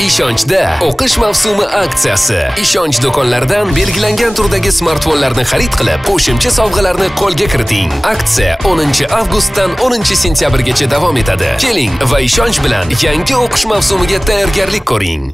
ishonchda o'qish mavsumi aksiyasi. Ishonch do'konlaridan belgilangan turdagi smartfonlarni xarid qilib qo'shimcha sovg'alarni qo'lga kiriting. Aksiya 10 avgustdan 10 sentyabrgacha davom etadi. Keling va ishonch bilan yangi o'qish mavsumiga tayyorgarlik ko'ring.